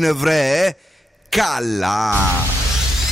έγινε βρε Καλά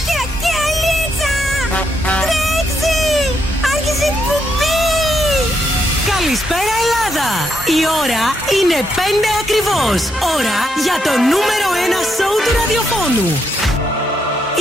Και και αλίτσα Τρέξει Άρχισε η εκπομπή Καλησπέρα Ελλάδα! Η ώρα είναι 5 ακριβώς. Ώρα για το νούμερο 1 σόου του ραδιοφώνου.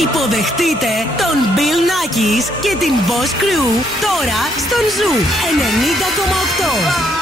Υποδεχτείτε τον Bill Nakis και την Boss Crew τώρα στον Zoo 90,8.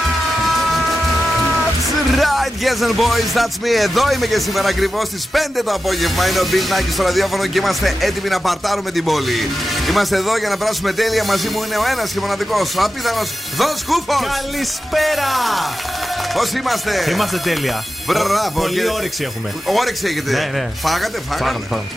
That's right, yes and boys, that's me. Εδώ είμαι και σήμερα ακριβώς στις 5 το απόγευμα. Είναι ο Bill Nackis στο ραδιόφωνο και είμαστε έτοιμοι να παρτάρουμε την πόλη. Είμαστε εδώ για να περάσουμε τέλεια. Μαζί μου είναι ο ένας και μοναδικός, ο απίθανος Δον Σκούφος. Καλησπέρα! Πώς είμαστε, Είμαστε τέλεια. Μπράβο, Πολύ και- όρεξη έχουμε. Όρεξη έχετε. Ναι, ναι. Φάγατε, φάγατε. Φάγαμε, φάγαμε.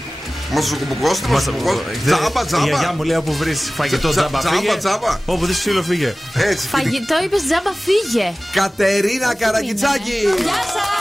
Μα σου κουμπουκώστε, μα σου κουμπουκώστε. Δεν- Τζάμπα, Η γιαγιά τζάμπα. μου λέει όπου βρεις φαγητό Τζα- τζάμπα τζάμπα, φύγε. τζάμπα. Όπου δεις ξύλο φύγε. Έτσι. Φαγητό είπες τζάμπα, φύγε. Κατερίνα Καρακιτσάκη. Γεια σας!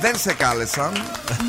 Δεν σε κάλεσαν.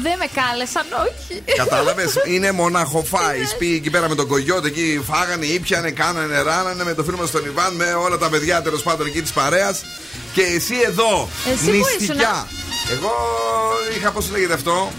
Δεν με κάλεσαν, όχι. Κατάλαβες, είναι μοναχοφάη. Πήγε εκεί πέρα με τον κογιότ, εκεί φάγανε, ήπιανε, κάνανε, ράνανε με το φίλο μας τον Ιβάν, με όλα τα παιδιά τέλος πάντων εκεί της παρέας. Και εσύ εδώ, Εσύ που νηστικιά. ήσουνα; Εγώ είχα, πώς λέγεται αυτό;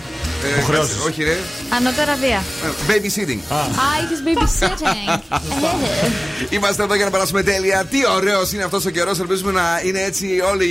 Ε, Υποχρεώσεις. κάτσε, όχι, ρε. Ανώτερα βία. Ε, Babysitting. Α, είχες babysitting. Είμαστε εδώ για να περάσουμε τέλεια. Τι ωραίος είναι αυτός ο καιρός. Ελπίζουμε να είναι έτσι όλη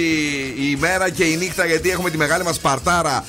η μέρα και η νύχτα γιατί έχουμε τη μεγάλη μας παρτάρα.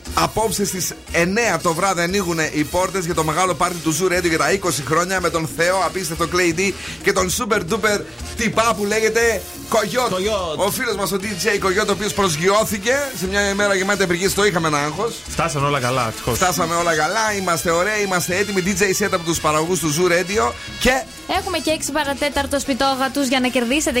Απόψε στις 9 το βράδυ ανοίγουν οι πόρτες για το μεγάλο πάρτι του Zoo Radio για τα 20 χρόνια με τον Θεό απίστευτο Clay D και τον super duper τυπά που λέγεται Κογιότ. Κογιότ. Ο φίλος μας ο DJ Κογιότ, ο οποίος προσγειώθηκε σε μια ημέρα γεμάτη εμπειρική. Το είχαμε ένα άγχος. Φτάσαν όλα καλά, ευτυχώς. Φτάσαμε όλα καλά, είμαστε ωραίοι, είμαστε έτοιμοι. DJ set από τους παραγωγούς του Zoo Radio και Έχουμε και 6 παρατέταρτο σπιτόγατου για να κερδίσετε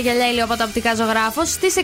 γυαλιά ήλιο από τα οπτικά ζωγράφο. Στις 6.30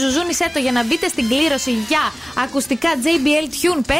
ζουζούνι σέτο για να μπείτε στην κλήρωση για ακουστικά JBL Tune 510.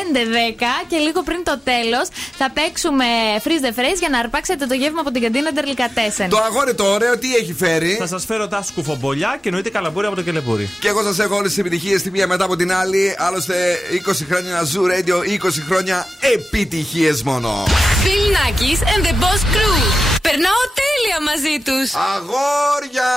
Και λίγο πριν το τέλος θα παίξουμε freeze the phrase για να αρπάξετε το γεύμα από την καντίνα Ντερλικατέσεν. το αγόρι το ωραίο τι έχει φέρει; Θα σας φέρω τα σκουφομπολιά και εννοείται καλαμπούρι από το κελεπούρι. Και εγώ σας έχω όλες τις επιτυχίες τη μία μετά από την άλλη. Άλλωστε 20 χρόνια Zoo Radio, 20 χρόνια επιτυχίες μόνο. Bill Nackis and the Boss Crew. Περνάω τέλεια μαζί τους. Αγόρια!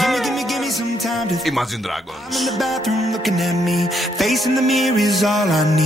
Gimme, gimme, gimme some time to Imagine Dragons. in the bathroom looking at me. Facing the mirror is all I need.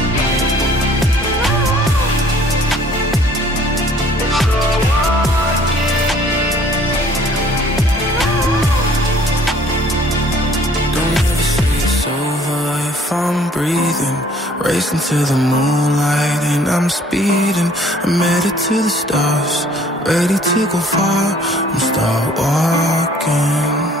dancing to the moonlight and I'm speeding. I'm headed to the stars, ready to go far. I'm start walking.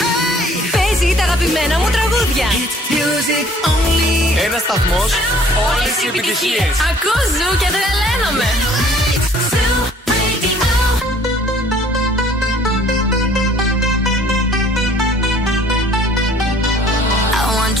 Hey! Παίζει τα αγαπημένα μου music only. Ένα σταθμός Όλες οι επιτυχίες. Ακούς Ζου και τρελαίνομαι.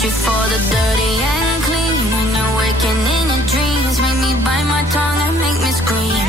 You for the dirty and clean when you're waking in your dreams. Make me bite my tongue and make me scream.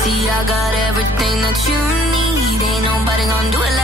See, I got everything that you need. Ain't nobody gonna do it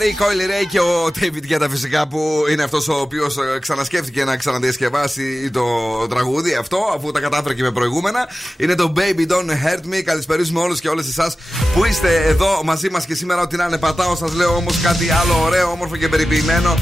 Μαρή, η Κόιλι Ρέι και ο David Guetta φυσικά που είναι αυτός ο οποίος ξανασκέφτηκε να ξαναδιασκευάσει το τραγούδι αυτό αφού τα κατάφερε και με προηγούμενα. Είναι το Baby Don't Hurt Me. Καλησπερίζουμε όλους και όλες εσάς που είστε εδώ μαζί μας και σήμερα. Ό,τι να είναι πατάω, σας λέω όμως κάτι άλλο ωραίο, όμορφο και περιποιημένο.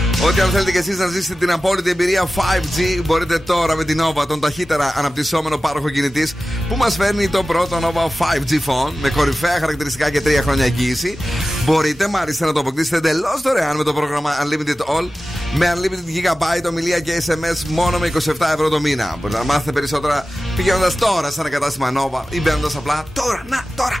Ότι αν θέλετε και εσείς να ζήσετε την απόλυτη εμπειρία 5G, μπορείτε τώρα με την Nova, τον ταχύτερα αναπτυσσόμενο πάροχο κινητής, που μας φέρνει το πρώτο Nova 5G phone με κορυφαία χαρακτηριστικά και 3 χρόνια εγγύηση. Μπορείτε μάλιστα να το αποκτήσετε εντελώς δωρεάν με το πρόγραμμα Unlimited All με Unlimited Gigabyte, ομιλία και SMS μόνο με 27 ευρώ το μήνα. Μπορείτε να μάθετε περισσότερα πηγαίνοντας τώρα σε ένα κατάστημα Nova ή μπαίνοντας απλά τώρα, να, τώρα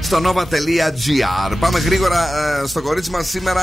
στο nova.gr. Πάμε γρήγορα ε, στο κορίτσι μας σήμερα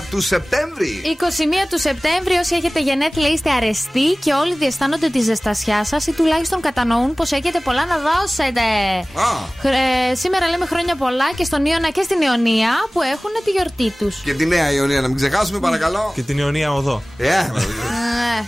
21 του Σεπτέμβρη. 21 του Σεπτέμβρη, όσοι έχετε γενέθλια είστε αρεστοί και όλοι διαισθάνονται τη ζεστασιά σας ή τουλάχιστον κατανοούν πως έχετε πολλά να δώσετε. Α. Ε, σήμερα λέμε χρόνια πολλά και στον Ιωνα και στην Ιωνία που έχουν τη γιορτή τους. Και τη νέα Ιωνία να μην ξεχάσουμε, παρακαλώ. Και την Ιωνία Οδό. Ε,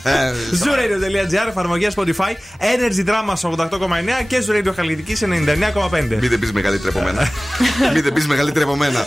ε, Zooradio.gr, εφαρμογή Spotify, Energy Drama 88,9 και Zooradio Χαλκιδική 99,5. Μην δεν πεις μεγαλύτερα από μένα. Μην δεν πεις μεγαλύτερα από μένα.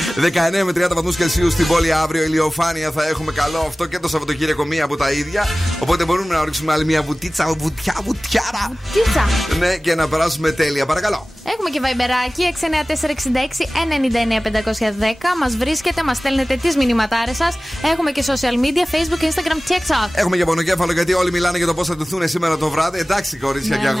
19 με 30 βαθμούς Κελσίου στην πόλη αύριο. Ηλιοφάνεια θα έχουμε καλό αυτό και το Σαββατοκύριακο μία από τα ίδια. Οπότε μπορούμε να ρίξουμε άλλη μία βουτίτσα, βουτιά, βουτιάρα. Τίτσα. Ναι, και να περάσουμε τέλεια. Παρακαλώ. Έχουμε και βαϊμπεράκι 69466 99510. Μας βρίσκετε, μας στέλνετε τις μηνυματάρες σας. Έχουμε και social media, Facebook, Instagram, TikTok. Έχουμε και πονοκέφαλο γιατί όλοι μιλάνε για το πώς θα ντυθούν σήμερα το βράδυ. Εντάξει, κορίτσια Ναι, και ναι,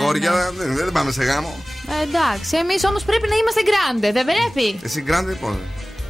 αγόρια, δεν, δεν πάμε σε γάμο. Ε, εντάξει, εμείς όμως πρέπει να είμαστε grande, δεν πρέπει. Εσύ γκράντε, πώς;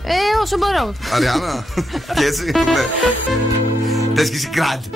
Ε, όσο μπορώ. Αριάννα. και έτσι, ναι. Θες και εσύ γκράντε.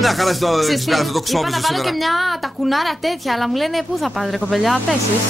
Να χαράς το, Ξέρεις τι, το Είπα ξόβι να σου βάλω σήμερα. και μια τακουνάρα τέτοια, αλλά μου λένε πού θα πας ρε κοπελιά, πέσεις.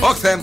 Όχι, θεμ.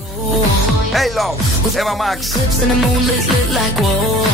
Hey, love. Emma Max. Clips in the moonlit lit like whoa.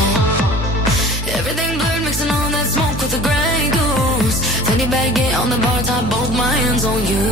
Everything blurred, mixing all that smoke with the gray goose. Fanny bag get on the bar top, both my hands on you.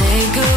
Take a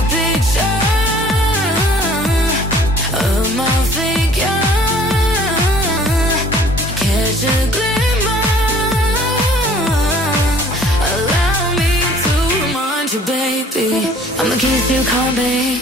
keys to car, babe.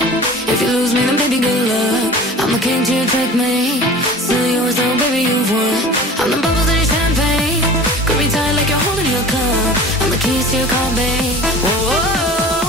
If you lose me, then baby, good luck. I'm the king to your checkmate. Still yours, though, baby, you've won. I'm the bubbles in your champagne. Grip me tight like you're holding your cup. I'm the keys to car, babe. Whoa, whoa,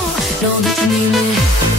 whoa. know that you need me.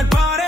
el party.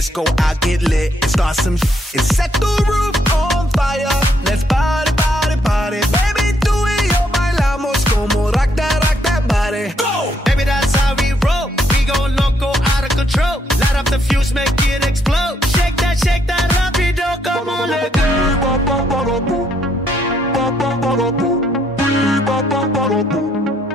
Let's go I get lit, and start some sh- and set the roof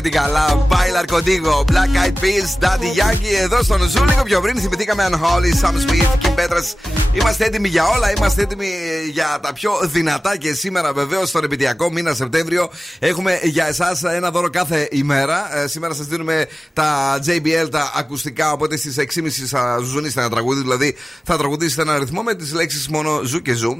και την καλά. Bailar Contigo, Black Eyed Peas, Daddy Yankee. Εδώ στον Zoo, λίγο πιο πριν θυμηθήκαμε Unholy, Sam Smith, Kim Petras. Είμαστε έτοιμοι για όλα, είμαστε έτοιμοι για τα πιο δυνατά και σήμερα βεβαίως στον επαιτειακό μήνα Σεπτέμβριο έχουμε για εσάς ένα δώρο κάθε ημέρα. Ε, σήμερα σας δίνουμε τα JBL, τα ακουστικά. Οπότε στις 6.30 θα ζουνίσετε ένα τραγούδι, δηλαδή θα τραγουδήσετε ένα αριθμό με τις λέξεις μόνο ζου και ζου,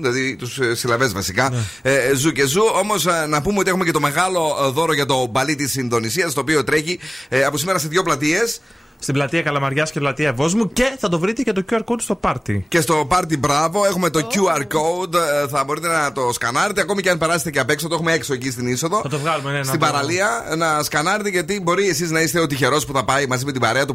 δηλαδή τους συλλαβές βασικά. Ε, ζου και ζου. Όμως να πούμε ότι έχουμε και το μεγάλο ε, δώρο για το μπαλί της Ινδονησίας, το οποίο τρέχει ε, από σήμερα σε δύο πλατείες. Στην πλατεία Καλαμαριάς και πλατεία Βόσμου και θα το βρείτε και το QR code στο πάρτι. Και στο πάρτι μπράβο έχουμε το QR code. ε, Θα μπορείτε να το σκανάρετε. Ακόμη και αν περάσετε και απ' έξω, το έχουμε έξω εκεί στην είσοδο. Θα το βγάλουμε, ναι, να Στην το- παραλία να σκανάρετε γιατί μπορεί εσείς να είστε ο τυχερό που θα πάει μαζί με την παρέα του.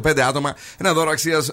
Πέντε άτομα. Ένα δώρο αξίας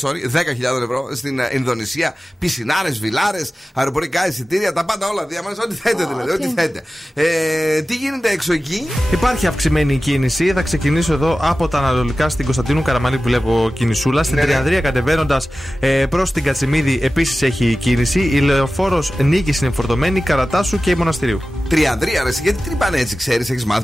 sorry, 10.000 ευρώ στην ε, Ινδονησία. Πισινάρες, βιλάρες, αεροπορικά εισιτήρια, τα πάντα όλα. Διαμάνες, ό,τι θέλετε δηλαδή. Ό,τι θέλετε. Ε, τι γίνεται έξω εκεί; Υπάρχει αυξημένη κίνηση. Θα ξεκινήσω εδώ από τα Ανατολικά στην Κωνσταντίνου Καραμαλή που βλέπω κινησούλα. Στην Ναι, ναι. Τριανδρία κατεβαίνοντας ε, προς την Κατσιμίδη επίσης έχει κίνηση. Η λεωφόρος Νίκης είναι φορτωμένη, Καρατάσου και Μοναστηρίου. Τριανδρία, ρε, εσύ, γιατί την είπαν έτσι, ξέρεις, έχεις μάθει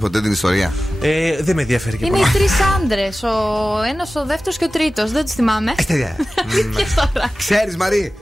ποτέ την ιστορία; Ε, δεν με ενδιαφέρει και Είναι οι πολλά. τρεις άντρες. Ο ένας, ο δεύτερος και ο τρίτος. Δεν του θυμάμαι. Αλήθεια τώρα. Ξέρεις, Μαρή.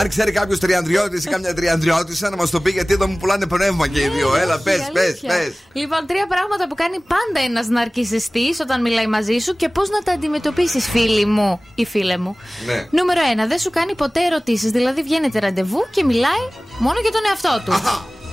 Αν ξέρει κάποιος τριανδριώτης ή κάμια τριανδριώτησα να μας το πει γιατί εδώ μου πουλάνε πνεύμα και οι δύο. Έλα, πε, πες, Αλήθεια. πες. Λοιπόν, τρία πράγματα που κάνει πάντα ένας ναρκιστή όταν μιλάει μαζί σου και πώς να τα αντιμετωπίσεις, φίλοι μου ή φίλε μου. Ναι. Νούμερο ένα, δεν σου κάνει ποτέ ερωτήσεις. Δηλαδή, βγαίνετε ραντεβού και μιλάει μόνο για τον εαυτό του.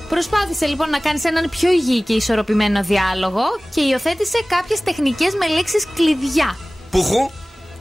Προσπάθησε λοιπόν να κάνεις έναν πιο υγιή και ισορροπημένο διάλογο και υιοθέτησε κάποιες τεχνικές με λέξεις κλειδιά. Πουχού;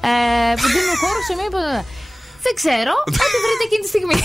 Ε, που δίνουν χώρο σε μία. Δεν ξέρω. Ό,τι βρείτε εκείνη τη στιγμή.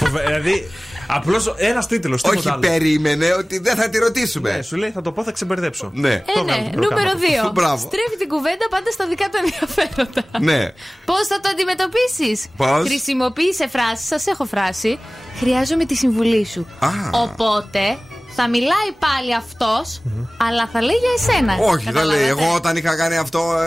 Φοβε- δηλαδή, απλώς ένας τίτλος. Όχι, περίμενε ότι δεν θα τη ρωτήσουμε. Ναι, σου λέει θα το πω, θα ξεμπερδέψω. Ναι. Ε, ναι. Νούμερο 2. Μπράβο. Στρέφει την κουβέντα πάντα στα δικά του ενδιαφέροντα. Ναι. Πώς θα το αντιμετωπίσεις, Πώς; Χρησιμοποίησε φράση, σας έχω φράση. Χρειάζομαι τη συμβουλή σου. Α. Οπότε θα μιλάει πάλι αυτός, αλλά θα λέει για εσένα. Όχι, δεν Καταλάβατε; λέει. Εγώ όταν είχα κάνει αυτό, ε,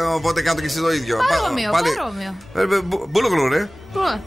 οπότε κάνω και εσύ το ίδιο. Παρόμοιο, Πα- παρόμοιο. Ε, ε, μπου- Μπούλογλου, ρε.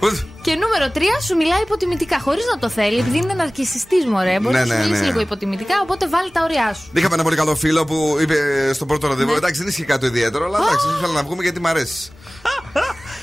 Πώς; Και νούμερο 3 σου μιλάει υποτιμητικά, χωρίς να το θέλει, επειδή είναι ναρκιστή μωρέ. Μπορείς Ναι, να σου ναι, μιλήσει ναι. λίγο υποτιμητικά, οπότε βάλει τα ωριά σου. Είχαμε ένα πολύ καλό φίλο που είπε στο πρώτο ραντεβού. Ναι. Εντάξει, δεν είχε κάτι ιδιαίτερο, αλλά εντάξει, ήθελα να βγούμε γιατί μ' αρέσει.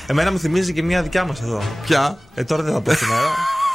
Εμένα μου θυμίζει και μια δικιά μας εδώ. Ποια; Ε, τώρα δεν θα πω σήμερα.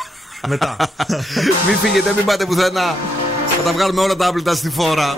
Μετά. μην φύγετε, μην πάτε πουθενά. Θα τα βγάλουμε όλα τα άπλυτα στη φόρα.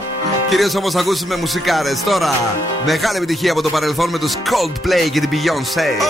Κυρίως όμως θα ακούσουμε μουσικάρες. Τώρα, μεγάλη επιτυχία από το παρελθόν με τους Coldplay και την Beyoncé.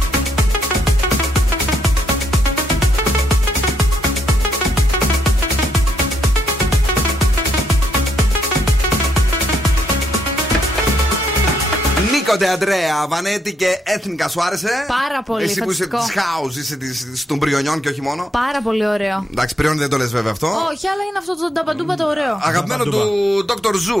Νίκο Ντε Αντρέα, Βανέτη και Έθνικα, σου άρεσε; Πάρα πολύ, Εσύ που είσαι της φανταστικό. house, είσαι της- των πριονιών και όχι μόνο. Πάρα πολύ ωραίο. Εντάξει, πριόνι δεν το λες βέβαια αυτό. Όχι, αλλά είναι αυτό το ταπαντούμπα το ωραίο. Αγαπημένο του Dr. Ζου.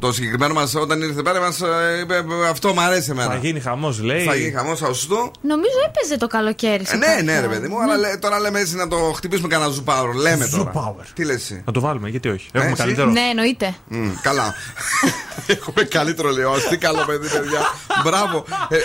Το συγκεκριμένο μας όταν ήρθε πέρα μας είπε αυτό μου αρέσει εμένα. Θα γίνει χαμός, λέει. Θα γίνει χαμός, θα σου το. Νομίζω έπαιζε το καλοκαίρι. σε Ε, ναι, κάποιο- ναι, ρε παιδί μου, αλλά λέ- τώρα λέμε έτσι να το χτυπήσουμε κανένα ζου power. Λέμε τώρα. Τι λες εσύ; Να το βάλουμε, γιατί όχι. Ε, Έχουμε εσύ; καλύτερο. Ναι, εννοείται. Μμ, καλά. Έχουμε καλύτερο λέω. Τι καλό παιδί, παιδιά. Μπράβο. Ε,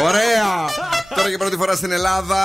ωραία. Τώρα για πρώτη φορά στην Ελλάδα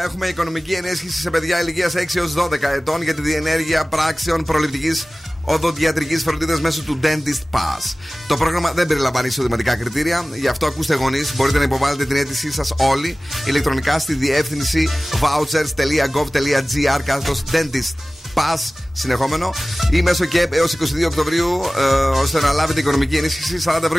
ε, έχουμε οικονομική ενίσχυση σε παιδιά ηλικίας 6 έως 12 ετών για τη διενέργεια πράξεων προληπτικής οδοντιατρικής φροντίδας μέσω του Dentist Pass. Το πρόγραμμα δεν περιλαμβάνει εισοδηματικά κριτήρια, γι' αυτό ακούστε γονείς. Μπορείτε να υποβάλλετε την αίτησή σας όλοι ηλεκτρονικά στη διεύθυνση vouchers.gov.gr κάθετος Dentist Pass συνεχόμενο ή μέσω και έως 22 Οκτωβρίου ε, ώστε να λάβετε οικονομική ενίσχυση 40 ευρώ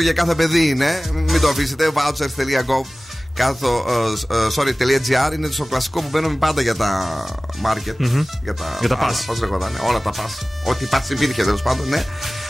για κάθε παιδί είναι. Μην το αφήσετε. vouchers.gov κάθο, ε, ε, sorry.gr είναι το κλασικό που μπαίνουμε πάντα για τα market. Μμμ. Για τα, Για τα pass. Πώ λεγόταν, όλα τα pass. Ό,τι pass υπήρχε τέλος πάντων, ναι.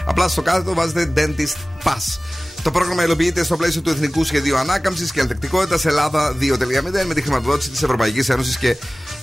Απλά στο κάθετο βάζετε dentist pass. Το πρόγραμμα υλοποιείται στο πλαίσιο του Εθνικού Σχεδίου Ανάκαμψης και Ανθεκτικότητας Ελλάδα 2.0 με τη χρηματοδότηση της Ευρωπαϊκής Ένωσης και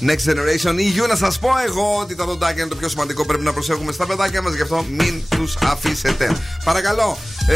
Next Generation EU. Να σας πω εγώ ότι τα δοντάκια είναι το πιο σημαντικό. Πρέπει να προσέχουμε στα παιδάκια μας, γι' αυτό μην τους αφήσετε. Παρακαλώ. Ε,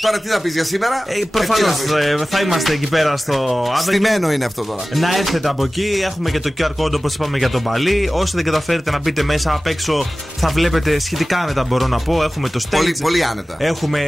τώρα τι θα πεις για σήμερα; Ε, Προφανώς Ε, τι να πεις; θα είμαστε εκεί πέρα στο Avenue. Στημένο είναι αυτό τώρα. Να έρθετε από εκεί. Έχουμε και το QR code όπως είπαμε για τον Παλί. Όσοι δεν καταφέρετε να μπείτε μέσα απ' έξω, θα βλέπετε σχετικά άνετα, μπορώ να πω. Έχουμε το stage. Πολύ, πολύ άνετα. Έχουμε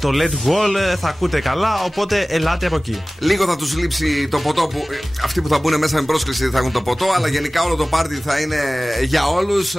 το LED wall. Θα ακούτε καλά. Οπότε ελάτε από εκεί. Λίγο θα τους λείψει το ποτό που. ε, Αυτοί που θα μπουν μέσα με πρόσκληση θα έχουν το ποτό, αλλά γενικά όλο το πάρτι θα είναι για όλους.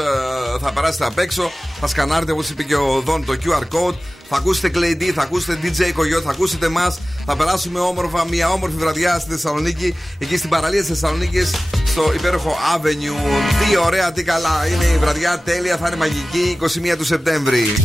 Θα περάσετε απ' έξω, θα σκανάρετε όπως είπε και ο Δόν το QR code. Θα ακούσετε Clay D, θα ακούσετε DJ Coyote, θα ακούσετε εμά. Θα περάσουμε όμορφα, μια όμορφη βραδιά στη Θεσσαλονίκη, εκεί στην παραλία της Θεσσαλονίκης, στο υπέροχο Avenue. Τι ωραία, τι καλά. Είναι η βραδιά τέλεια, θα είναι μαγική 21 του Σεπτέμβρη.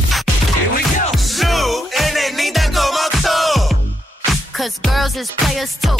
Ζου 90,8. Cause girls is players too.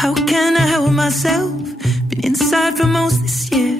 how can I help myself? Been inside for most this year,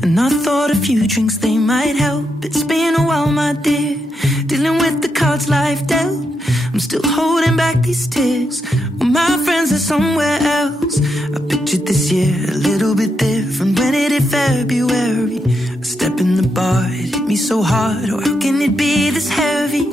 and I thought a few drinks they might help. It's been a while, my dear, dealing with the cards life dealt. I'm still holding back these tears. Well, my friends are somewhere else. I pictured this year a little bit different. When it hit February, a step in the bar, it hit me so hard. Oh, how can it be this heavy?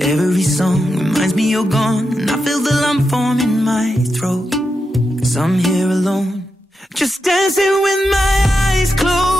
Every song reminds me you're gone, and I feel the lump form in my throat. Cause I'm here alone, just dancing with my eyes closed.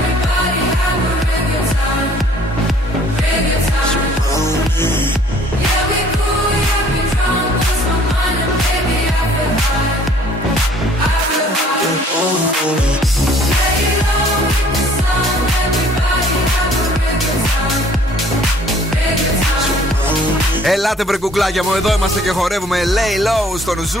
Ελάτε βρε κουκλάκια μου, εδώ είμαστε και χορεύουμε Lay Low στον Zoo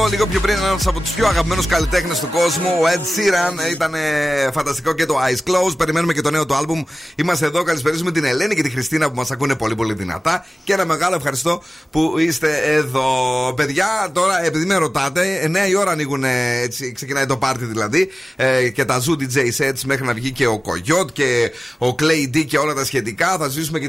90,8. Λίγο πιο πριν ένας από τους πιο αγαπημένους καλλιτέχνες του κόσμου, ο Ed Sheeran. Ήταν ε, φανταστικό και το Eyes Closed. Περιμένουμε και το νέο του άλμπουμ. Είμαστε εδώ, καλησπέριζουμε την Ελένη και τη Χριστίνα που μας ακούνε πολύ πολύ δυνατά. Και ένα μεγάλο ευχαριστώ που είστε εδώ. Παιδιά, τώρα επειδή με ρωτάτε, 9 η ώρα ανοίγουν ε, έτσι, ξεκινάει το πάρτι δηλαδή. Ε, και τα Zoo DJ sets μέχρι να βγει και ο Κογιότ και ο Clay D και όλα τα σχετικά. Θα ζήσουμε και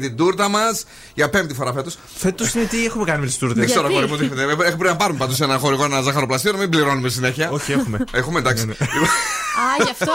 την τούρτα μας για πέμπτη φορά φέτος. Φέτος είναι τι έχουμε κάνει με τις τούρτες; Δεν ξέρω, κόρη μου, τι έχετε. Έχουμε πρέπει να πάρουμε πάντως ένα χορηγό, ένα ζαχαροπλαστείο, να μην πληρώνουμε συνέχεια. Όχι, έχουμε. Έχουμε, εντάξει. Α, γι' αυτό.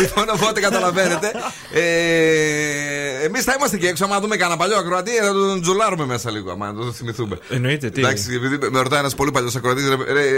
λοιπόν, οπότε καταλαβαίνετε. Ε, Εμείς θα είμαστε και έξω. Άμα δούμε κανένα παλιό ακροατή, θα τον τζουλάρουμε μέσα λίγο. Άμα το θυμηθούμε. Εννοείται, τι; Εντάξει, επειδή με ρωτάει ένας πολύ παλιός ακροατής,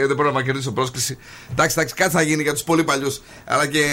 δεν μπορώ να κερδίσω πρόσκληση. Εντάξει, εντάξει, κάτι θα γίνει για τους πολύ παλιούς. Αλλά και.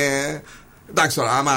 Εντάξει τώρα, άμα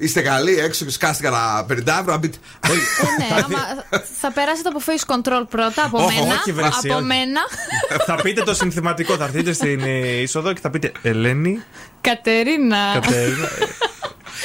είστε καλοί έξω και σκάστε κατά 50 ευρώ, να μπείτε. Ε, ναι, άμα θα περάσετε από face control πρώτα, από Όχι, μένα. όχι, βρε, εσύ, από όχι. μένα. θα πείτε το συνθηματικό, θα έρθετε στην ε, είσοδο και θα πείτε Ελένη, Κατερίνα. Κατερίνα.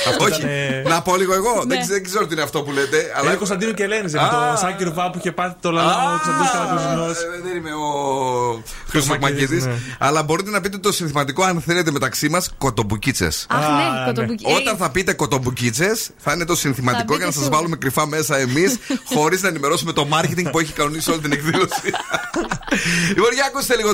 Αυτό Όχι, ήταν. να πω λίγο εγώ. Ναι. Δεν, δεν ξέρω τι είναι αυτό που λέτε. Αλλά Είναι Κωνσταντίνο και Ελένη. Με Α. το Σάκη Ρουβά που είχε πάθει το λαλό ο Κωνσταντίνος Καρακοζινό. Ε, Δεν είμαι ο Χρυσοκμακίδη. ναι. Αλλά μπορείτε να πείτε το συνθηματικό αν θέλετε μεταξύ μας κοτομπουκίτσες. Αχ, Α, ναι, ναι. κοτομπουκί. Όταν θα πείτε κοτομπουκίτσες, θα είναι το συνθηματικό Θα για να σας μπείτε βάλουμε κρυφά μέσα εμείς, χωρίς να ενημερώσουμε το marketing που έχει κανονίσει όλη την εκδήλωση. λοιπόν, για ακούστε λίγο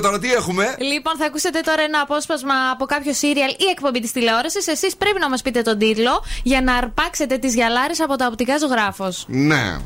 τώρα τι έχουμε. Λοιπόν, θα ακούσετε τώρα ένα απόσπασμα από κάποιο σύριαλ ή εκπομπή της τηλεόρασης. Εσείς πρέπει να μας πείτε τον τίτλο για να αρπάξετε τις γυαλάρες από τα οπτικά ζωγράφος. Ναι.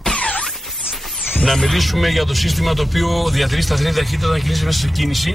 Να μιλήσουμε για το σύστημα το οποίο διατηρεί σταθερή ταχύτητα όταν κινείσαι μέσα σε κίνηση.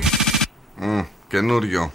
Μμ, καινούριο.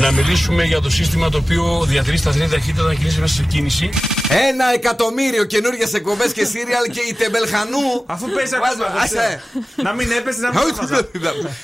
Να μιλήσουμε για το σύστημα το οποίο διατηρεί σταθερή ταχύτητα όταν κινείσαι μέσα σε κίνηση. Ένα εκατομμύριο καινούριε εκπομπές και σύριαλ και η τεμπελχανού. Αφού παίζει Βάζω, ακόμα. άσε. Να μην έπεσε, να μην έπεσε.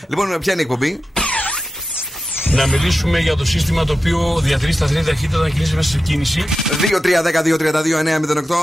Λοιπόν, ποια είναι η εκπομπή; Να μιλήσουμε για το σύστημα το οποίο διατηρεί σταθερή ταχύτητα όταν κινείσαι μέσα σε κίνηση. 2-3-10-2-32-9-08.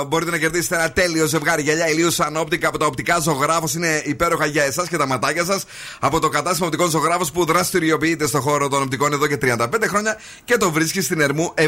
Α, Μπορείτε να κερδίσετε ένα τέλειο ζευγάρι γυαλιά ηλίου σαν όπτικα από τα οπτικά ζωγράφο. Είναι υπέροχα για εσάς και τα ματάκια σας. Από το κατάστημα οπτικών ζωγράφο που δραστηριοποιείται στον χώρο των οπτικών εδώ και 35 χρόνια και το βρίσκει στην Ερμού 77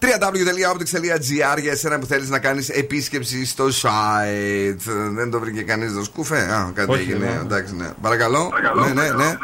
www.optics.gr για εσένα που θέλεις να κάνεις επίσκεψη στο site. Δεν το βρήκε κανείς το σκούφε; Α, κάτι Όχι, έγινε. ναι. Εντάξει, ναι. Παρακαλώ. Ναι, ναι, ναι.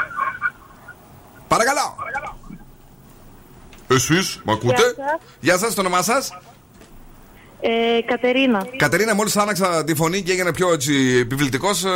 Παρακαλώ. Εσείς, μ' ακούτε; Γεια σας, το όνομά σας; Ε, Κατερίνα. Κατερίνα, μόλις άναξα τη φωνή και έγινε πιο έτσι επιβλητικός, ε,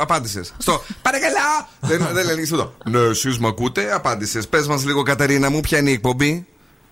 απάντησες. Στο παρακαλώ. δεν, δεν λέει τίποτα. Ναι, εσείς μ' ακούτε, απάντησες. Πες μας λίγο, Κατερίνα μου, ποια είναι η εκπομπή;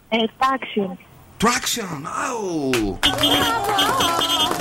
Ε, Traction. Traction, αου.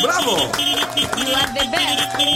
Μπράβο.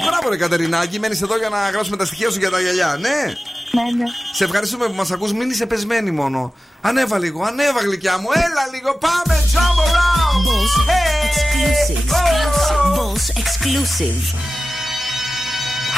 Μπράβο, ρε Κατερινάκη. Μένεις εδώ για να γράψουμε τα στοιχεία σου για τα γυαλιά, ναι. Ναι, ναι. Σε ευχαριστούμε που μας ακούς. Μην είσαι πεσμένη μόνο. Ανέβα λίγο, ανέβα γλυκιά μου. Έλα λίγο, πάμε. Jump around. Exclusive. Boss exclusive.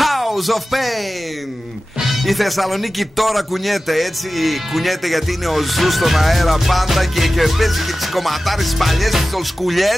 House of Pain. Η Θεσσαλονίκη τώρα κουνιέται έτσι. Κουνιέται γιατί είναι ο Zoo στον αέρα πάντα και, και παίζει και τις κομματάρες τι παλιές, τις old school ιέ.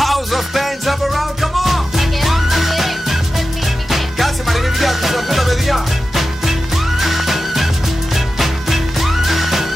House of Pain, jump around, come on. medida, tu puta medida.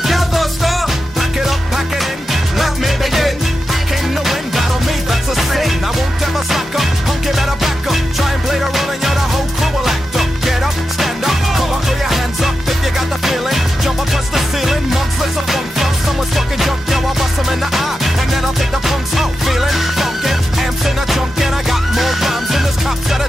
Yeah, Buster, pack it up, pack it in, let me begin. I came to win, battle me, that's a sin. I won't ever slack up, punk, you better back up. Try and play the role and you're the whole crew will act up. Get up, stand up, come on, throw your hands up if you got the feeling. Jump up, touch the ceiling, monks, let's a funk, funk. Someone's talking junk, yo, I'll bust them in the eye. And then I'll take the punks out, feeling funky. Amps in a trunk and I got more rhymes than there's cops at a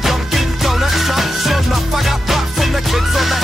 sure enough, I got props from the kids on the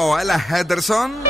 Switch Disco, Ella Henderson.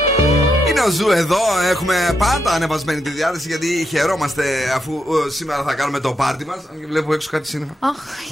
Είναι ο Zoo εδώ, έχουμε πάντα ανεβασμένη τη διάθεση γιατί χαιρόμαστε αφού ε, σήμερα θα κάνουμε το πάρτι μας. Βλέπω έξω κάτι σύννεφα.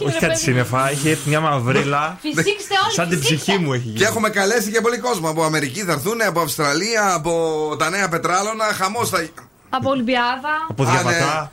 Όχι κάτι σύννεφα, έχει έρθει μια μαυρίλα. Φυσήξτε όλοι, Σαν την φυσήξτε. ψυχή μου έχει γίνει. Και έχουμε καλέσει και πολύ κόσμο. Από Αμερική θα έρθουν, από Αυστραλία, από τα νέα πετράλωνα. Χαμός θα. Από Ολυμπιάδα. Από Α, ναι. Διαβατά.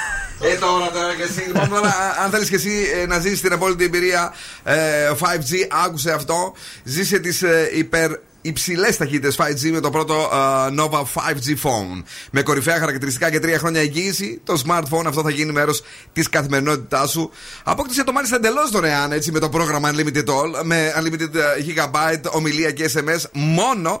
Από- Ε, τώρα, τώρα και εσύ. Λοιπόν, τώρα, α- αν θέλεις και εσύ ε, να ζήσεις την απόλυτη εμπειρία ε, 5G, άκουσε αυτό. Ζήσε τις υπερ υψηλές ταχύτητες 5G με το πρώτο ε, Nova 5G phone. Με κορυφαία χαρακτηριστικά και τρία χρόνια εγγύηση, το smartphone αυτό θα γίνει μέρος της καθημερινότητάς σου. Απόκτησε το μάλιστα εντελώς δωρεάν έτσι με το πρόγραμμα Unlimited All, με Unlimited ε, GB, ομιλία και SMS, μόνο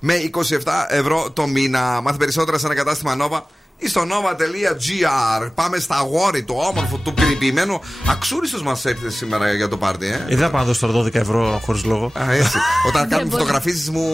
με 27 ευρώ το μήνα. Μάθε περισσότερα σε ένα κατάστημα Nova ή στο nova.gr. Πάμε στα αγόρι, το όμορφο, του περιποιημένου. Αξούριστος μας έρχεται σήμερα για το πάρτι, ε. Ε, δεν θα πάω να δώσω τώρα 12 ευρώ χωρίς λόγο. Α, έτσι. Όταν κάνουμε μπορεί. φωτογραφίσεις μου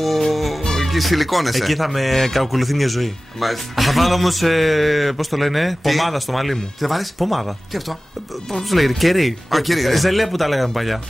εκεί σιλικώνεσαι. Εκεί θα με κακολουθεί μια ζωή. Μάλιστα. Α, Θα βάλω όμως, ε, πώς το λένε, πομάδα στο μαλλί μου. Τι θα βάλεις, Πομάδα. τι αυτό; Πώς λέγεται, κερί. Α, κερί, ναι. Ζελέ που τα λέγαμε παλιά.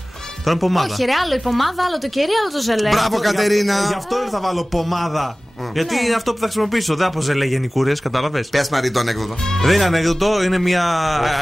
Τώρα είναι πομάδα. Όχι, ρε, άλλο η πομάδα, άλλο το κερί, άλλο το ζελέ. Μπράβο, Κατερίνα. Γι' αυτό δεν θα βάλω πομάδα. Γιατί είναι αυτό που θα χρησιμοποιήσω. Δεν από ζελέ γενικούρε, κατάλαβες; Πες Μαρή το ανέκδοτο. Δεν είναι ανέκδοτο, είναι μια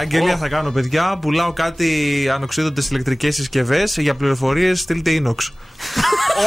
αγγελία θα κάνω, παιδιά. Πουλάω κάτι ανοξίδωτες ηλεκτρικές συσκευές. Για πληροφορίες στείλτε inox.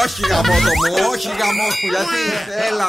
όχι γαμότο μου, όχι γαμότο μου, γιατί. Έλα.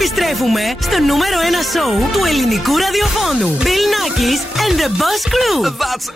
Επιστρέφουμε στο νούμερο 1 σοου του ελληνικού ραδιοφώνου. Bill Nackis and the Boss Crew. That's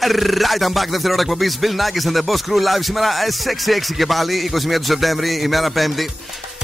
right, I'm back. Δεύτερη ώρα εκπομπής Bill Nackis and the Boss Crew live σήμερα ε, 6-6 και πάλι, 21 του Σεπτέμβρη, ημέρα Πέμπτη.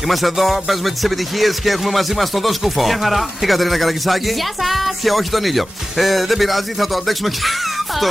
Είμαστε εδώ, παίζουμε τις επιτυχίες και έχουμε μαζί μας τον Δον Σκούφο. Γεια χαρά. Την Κατερίνα Καρακισάκη. Γεια σας. Και όχι τον ήλιο. Ε, δεν πειράζει, θα το αντέξουμε και αυτό.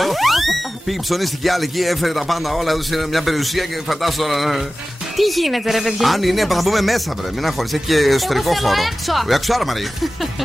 Πήγε ψωνίστηκε άλλη εκεί, έφερε τα πάντα όλα, έδωσε μια περιουσία και φαντάσου τώρα. ε, Τι γίνεται, ρε παιδιά. Αν είναι, θα μπούμε μέσα, βρε. Μην αγχωρεί. Έχει και εσωτερικό θέλω χώρο. έξω. Ε, Έξω, άρα, Μαρή.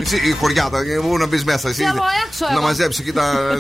Εσύ, η χωριά, τα, πού να μπεις μέσα. Εσύ, Θέλω έξω, να εγώ. μαζέψει εκεί τα,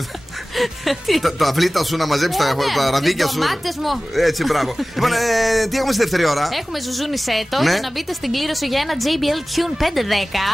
τα, τα βλήτα σου, να μαζέψει τα, Ε, ναι, τα ραδίκια τις σου. ντομάτες μου. Έτσι, μπράβο. λοιπόν, ε, τι έχουμε στη δεύτερη ώρα; Έχουμε ζουζούνι σέτος Ναι. Για να μπείτε στην κλήρωση για ένα JBL Tune 510.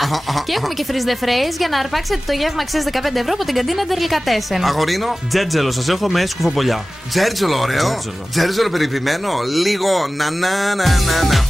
Αχα, αχα, και έχουμε αχα. και freeze the phrase για να αρπάξετε το γεύμα αξία 15 ευρώ από την καντίνα Ντερλικατέσεν. Αγορίνο. Τζέτζελο, σας έχω με σκουφοπολιά. Τζέρτζολο, ωραίο. Τζέρτζολο. Τζέρτζολο περιποιημένο. Λίγο να να να να να.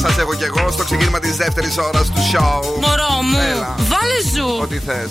Σας έχω κι εγώ στο ξεκίνημα της δεύτερης ώρας του show. Μωρό μου, Έλα. βάλε ζου. Ό,τι θες.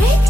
Trick.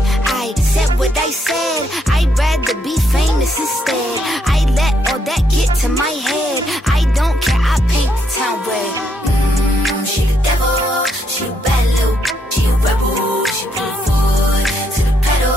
I said what I said. I'd rather be famous instead. I let all that get to my head. I don't care, I paint the town red. Mm, she the devil, she a bad little, she a rebel, she put it forward to the pedal.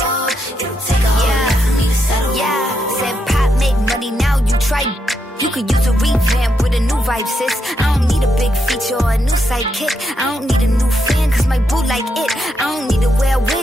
It'll take a whole lot for me to settle. Yeah, said pop make money now. You try. You could use a revamp with a new vibe, sis. I don't need a big feature or a new sidekick. I don't need a new fan, cause my boo like it. I don't need to wear a wig to make you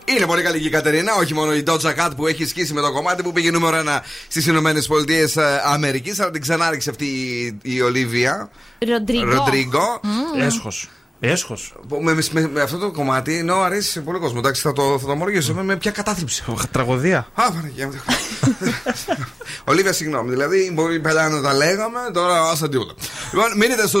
Είναι πολύ καλή και η Κατερίνα, όχι μόνο η Doja Cat που έχει σκίσει με το κομμάτι που πήγε νούμερο 1 στις Ηνωμένες Πολιτείες Αμερικής, αλλά την ξανάριξε αυτή η, η Ολίβια. Ροντρίγκο. Ροντρίγκο. Έσχος. Έσχος. Με, με, με αυτό το κομμάτι, ενώ αρέσει σε πολύ κόσμος. Εντάξει, θα το, θα το ομολογήσω. Με, με ποια κατάθλιψη. Τραγωδία. Α, Παναγία μου. Ολίβια, συγγνώμη. Δηλαδή, μπορεί παλιά να τα λέγαμε, τώρα άσα τίποτα. Λοιπόν, μείνετε στο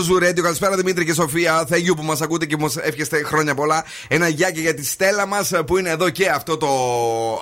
Ζουρέντιο. Καλησπέρα Δημήτρη και Σοφία. Thank you που μας ακούτε και μας εύχεστε χρόνια πολλά. Ένα γεια και για τη Στέλλα μας που είναι εδώ και αυτό το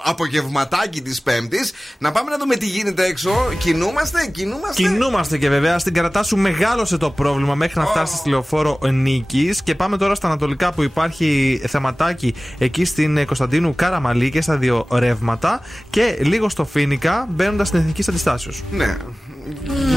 απογευματάκι της Πέμπτης. Να πάμε να δούμε τι γίνεται έξω. Κινούμαστε, κινούμαστε. Κινούμαστε και βέβαια στην κρατά σου μεγάλωσε το πρόβλημα μέχρι να φτάσει στη λεωφόρο Νίκης. Και πάμε τώρα στα Ανατολικά που υπάρχει θεματάκι εκεί στην ε, Κωνσταντίνου Καραμαλή και στα δύο ρεύματα. Και λίγο στο Φίνικα μπαίνοντας στην Εθνική Αντιστάσεω. Ναι.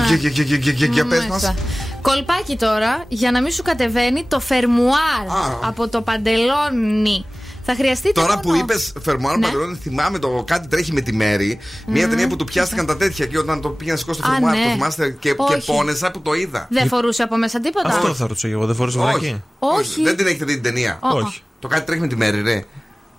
Για- για- για- για- για- για- Για πες Μάλιστα. μα. Κολπάκι τώρα, για να μην σου κατεβαίνει το φερμουάρ Α. από το παντελόνι. Θα χρειαστείτε Τώρα μόνο... που είπες Φερμουάρ Ναι. Παντελόνι, θυμάμαι το κάτι τρέχει με τη Μέρη. Μια ταινία που του πιάστηκαν τα τέτοια και όταν το πήγαινε να σηκώσει το Α, Φερμουάρ, ναι. το θυμάστε και, και Όχι. πόνεσα που το είδα. Δεν φορούσε από μέσα τίποτα. Αυτό θα ρωτήσω και εγώ, δεν φορούσε Όχι. βρακί; Όχι. Δεν την έχετε δει την ταινία; Ω, ω. Όχι. Το κάτι τρέχει με τη Μέρη, ρε.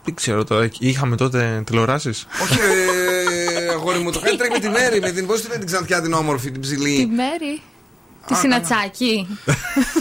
Δεν ξέρω τώρα, είχαμε τότε τηλεοράσεις; Όχι, ε, αγόρι μου, το κάτι τρέχει με τη Μέρη. Με την πώς την την ξανθιά την όμορφη, την Τη ψηλή. μέρη. Τη συνατσάκι.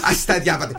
Α τα διάβατε.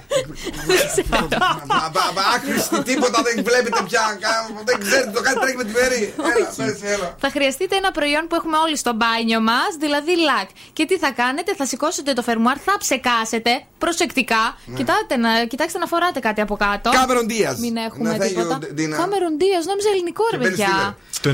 Άχρηστη, τίποτα δεν βλέπετε πια. Κα- Δεν ξέρετε, το κάτι τρέχει με τη Μέρη. Έλα, πες, έλα. Θα χρειαστείτε ένα προϊόν που έχουμε όλοι στο μπάνιο μας, δηλαδή λακ. Και τι θα κάνετε, θα σηκώσετε το φερμουάρ, θα ψεκάσετε προσεκτικά. Κοιτάτε να, κοιτάξτε να φοράτε κάτι από κάτω. Cameron Diaz. Μην έχουμε Να, thank you, τίποτα. Dina. Κάμερον Δίας, νόμιζα ελληνικό ρε Και Ben παιδιά. Stiller. Το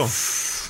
98.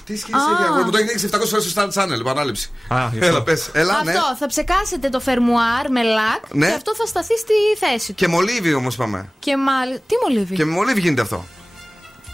Τι σχέση έχει αγόρι μου, το έχει δείξει 700 φορέ στο Star Channel, επανάληψη. Α, γι' αυτό. Έλα, πες. Έλα, ναι. Αυτό, θα ψεκάσετε το φερμουάρ με λακ Ναι. και αυτό θα σταθεί στη θέση του. Και μολύβι όμως πάμε. Και μάλ... Τι μολύβι; Και με μολύβι γίνεται αυτό.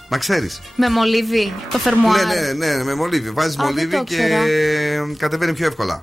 Μα ξέρεις. Με μολύβι το φερμουάρ. Ναι, ναι, ναι, με μολύβι. Βάζεις Α, δεν μολύβι το και ήξερα. κατεβαίνει πιο εύκολα.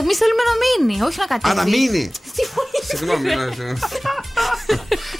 Εμείς θέλουμε να μείνει, όχι να κατέβει. Α, να μείνει. Τι μολύβι. Συγγνώμη. ναι, ναι.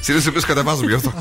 Συνήθω επίση κατεβάζω γι' αυτό.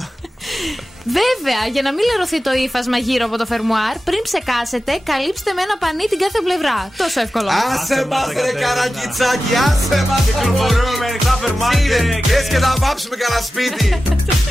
Βέβαια, για να μην λερωθεί το ύφασμα γύρω από το φερμουάρ, πριν ψεκάσετε, καλύψτε με ένα πανί την κάθε πλευρά. Τόσο εύκολο. Άσε μας, ρε καρακιτσάκι, άσε μας. Κυκλοφορούμε με ανοιχτά φερμάρια. Λες και να βάψουμε κανένα σπίτι.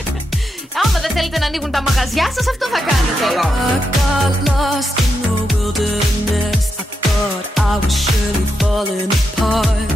Άμα δεν θέλετε να ανοίγουν τα μαγαζιά σας, αυτό θα κάνετε. I was surely falling apart.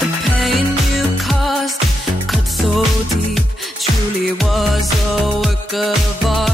The pain you caused cut so deep, truly was a work of art.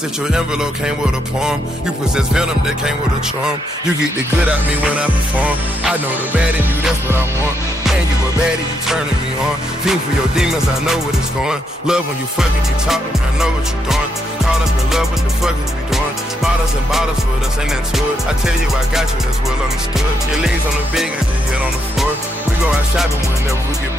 Sent your envelope, came with a poem. You possess venom that came with a charm. You get the good out me when I perform. I know the bad in you, that's what I want. And you a baddie, you turning me on. Fiend for your demons, I know what it's going. Love when you fucking me talking, I know what you're doing. Caught up in love, what the fuck is we doing? Bottles and bottles with us, ain't that it? I tell you, I got you, that's well understood. Your legs on the bed, got your head on the floor. We go out shopping whenever we get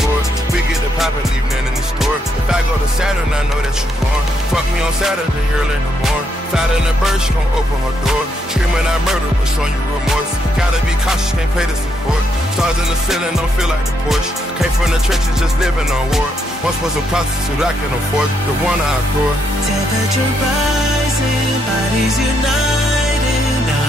bored. We get the pop and leave nothing in. If I go to Saturn, I know that you're born. Fuck me on Saturday, early in the morning. Fat in the bird, she gon' open her door. Screaming I murder, but showing you remorse. Gotta be cautious, can't pay the support. Stars in the ceiling, don't feel like the Porsche. Came from the trenches, just living on war. Once was a prostitute, I can afford the one I adore. Temperature rising, bodies united. Now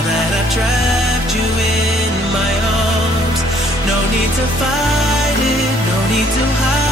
that I've trapped you in my arms, no need to fight it, no need to hide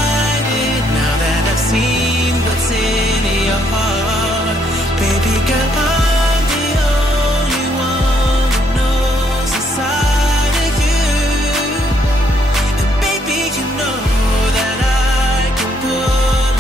what's in your heart, baby girl, I'm the only one who knows the side of you. And baby, you know that I can pull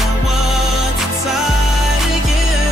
out what's inside of you,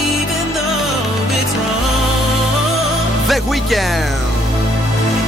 even though it's wrong. The Weekend.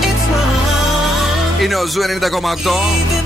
It's wrong. Είναι ο Ζου 90,8.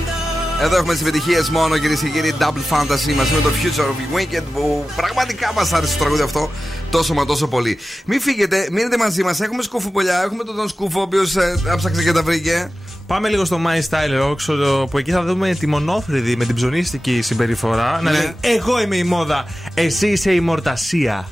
Εδώ έχουμε τις επιτυχίες μόνο κυρίες και κύριοι. Double Fantasy μαζί με το Future of Weekend που πραγματικά μας άρεσε το τραγούδι αυτό τόσο μα τόσο πολύ. Μην φύγετε, μείνετε μαζί μας. Έχουμε σκουφοπολιά, έχουμε τον Τον Σκούφο, ο οποίος άψαξε και τα βρήκε. Πάμε λίγο στο My Style Rocks, που εκεί θα δούμε τη μονόφρυδη με την ψωνίστικη συμπεριφορά. Να Ναι. λέει: Εγώ είμαι η μόδα, εσύ είσαι η μορτασία.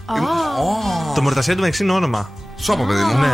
Το μορτασία του μεταξύ είναι όνομα. Σώπα, παιδί μου. Ναι.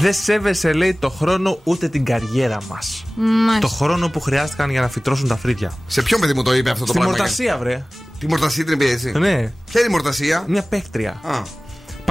Δεν σέβεσαι, λέει, το χρόνο ούτε την καριέρα μας. Μάλιστα. Το χρόνο που χρειάστηκαν για να φυτρώσουν τα φρύδια. Σε ποιον παιδί μου το είπε αυτό το Στη πράγμα. μορτασία, βρε. Τη μορτασία την είπε έτσι; Ναι. Ποια είναι η μορτασία; Μια παίκτρια. Α.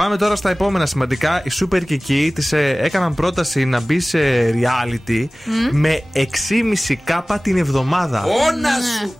Πάμε τώρα στα επόμενα σημαντικά. Η Super Kiki της έκαναν πρόταση να μπει σε reality με 6,5 κάπα την εβδομάδα. Όνα σου!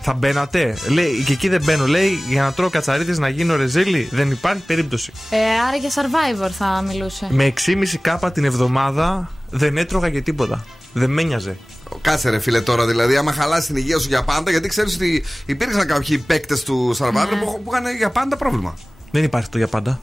Θα μπαίνατε. Λέει, και εκεί δεν μπαίνω. Λέει, για να τρώω κατσαρίδε να γίνω ρεζίλι. Δεν υπάρχει περίπτωση. Ε, άρα για survivor θα μιλούσε. Με 6,5 κάπα την εβδομάδα δεν έτρωγα και τίποτα. Δεν με νοιάζε. Κάτσε ρε φίλε τώρα δηλαδή, άμα χαλάσει την υγεία σου για πάντα, γιατί ξέρεις ότι υπήρξαν κάποιοι παίκτες του Survivor Ναι. που, που είχαν για πάντα πρόβλημα. Δεν υπάρχει το για πάντα.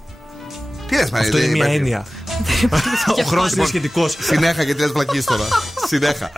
Τι λες, Αυτό είναι μια έννοια. Ο χρόνος είναι σχετικός. Συνέχα γιατί λε πλακή τώρα. Συνέχα.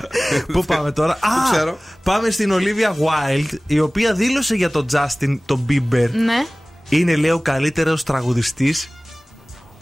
Πού πάμε τώρα; Α, ξέρω. Πάμε στην Olivia Wilde, η οποία δήλωσε για τον Justin τον Bieber. Ναι. Είναι, λέει, ο καλύτερος τραγουδιστής.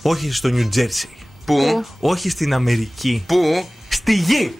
Όχι στο New Jersey. Πού; Όχι στην Αμερική. Πού; Στη γη.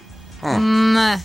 Ναι.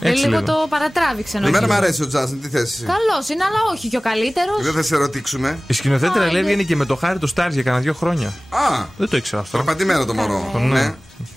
Έτσι λίγο λίγο. το παρατράβηξε Εμένα νομίζω. μου αρέσει ο Τζάσιν, τι θέση. Καλό είναι, αλλά όχι και ο καλύτερος. Δεν θα σε ρωτήξουμε. Η σκηνοθέτρια λέει βγαίνει και με το χάρι του Stars για κανένα δύο χρόνια. Α, Δεν το ήξερα αυτό. Περπατημένο το μωρό. Ναι.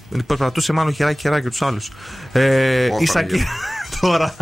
Ναι. Περπατούσε μάλλον χεράκι χεράκι τους άλλους. Ε, η Σακύρα τώρα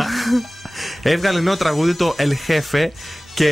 έβγαλε νέο τραγούδι το El Jefe και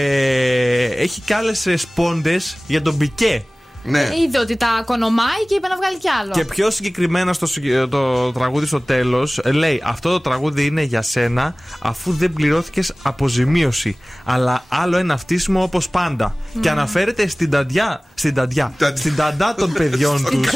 έχει και άλλες σπόντες για τον Πικέ. Ναι. Είδε ότι τα κονομάει και είπε να βγάλει κι άλλο. Και πιο συγκεκριμένα στο συγκε- το τραγούδι στο τέλος, λέει: Αυτό το τραγούδι είναι για σένα αφού δεν πληρώθηκες αποζημίωση. Αλλά άλλο ένα φτύσιμο όπως πάντα. Και αναφέρεται στην ταντιά. Στην ταντιά. στην ταντά των παιδιών τους.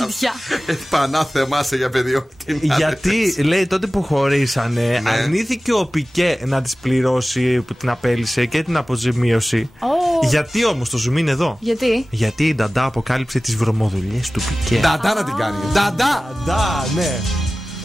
Πανάθεμά σε για παιδιό. Τι να Γιατί λέει τότε που χωρίσανε, Ναι. αρνήθηκε ο Πικέ να τη πληρώσει που την απέλησε και την αποζημίωση. Ω. Γιατί όμως το zoom είναι εδώ; Γιατί; Γιατί η Νταντά αποκάλυψε τις βρωμοδουλειές του Πικέ. Νταντά να την κάνει. Νταντά! Νταντά, ναι.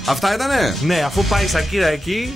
Αυτά ήτανε; Ναι, αφού πάει η Σακύρα εκεί,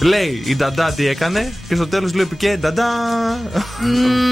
λέει η Νταντά τι έκανε και στο τέλος λέει ο Πικέ Νταντά.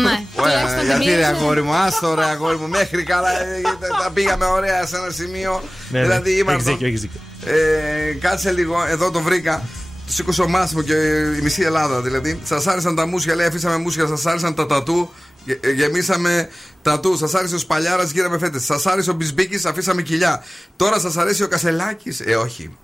Ναι. Ωραία, γιατί ρε αγόρι μου, άστο ρε αγόρι μου, μέχρι καλά ε, τα- τα πήγαμε ωραία σε ένα σημείο. Ναι, ναι. δηλαδή Έχεις είμαστε. δίκιο, έχεις δίκιο. Ε, κάτσε λίγο, εδώ το βρήκα. Τους σήκωσε ο Μάσιμο και η μισή Ελλάδα δηλαδή. Σας άρεσαν τα μουσια, λέει, αφήσαμε μουσια, σας άρεσαν τα τατού. γε- ε, Γεμίσαμε τατού. Σας άρεσε ο Σπαλιάρας, γύραμε φέτες. Σας άρεσε ο Μπισμπίκης, αφήσαμε κοιλιά. Τώρα σας αρέσει ο Κασελάκης; Ε, όχι.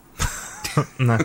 Ναι.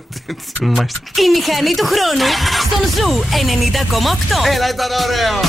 Μάλιστα. Η μηχανή του χρόνου στον Zoo 90,8. Έλα, ήταν ωραίο.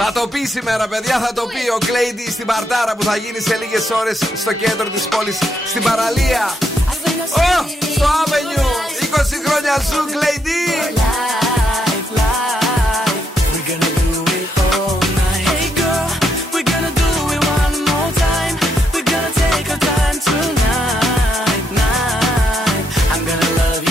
Θα το πει σήμερα, παιδιά, θα το πει ο Κλέιντι στην Παρτάρα που θα γίνει σε λίγες ώρες στο κέντρο της πόλης, στην παραλία. Ω, στο Avenue. 20 χρόνια σου, Κλέιντι.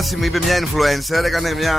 Διάσημη, είπε μια influencer. Έκανε μια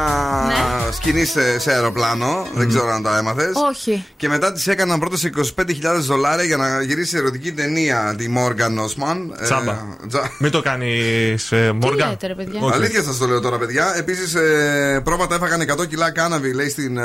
Ναι. σκηνή σε, σε αεροπλάνο. Δεν ξέρω αν τα έμαθες. Όχι. Και μετά της έκαναν πρώτα σε 25.000 δολάρια για να γυρίσει ερωτική ταινία τη Morgan Osman. Ε, Τσάμπα. τζα- Μην το κάνεις Μόργαν. λέτε, ρε παιδιά; Όχι. Αλήθεια σας το λέω τώρα, παιδιά. Επίσης, ε, πρόβατα έφαγαν 100 κιλά κάναβη, λέει, στην ε,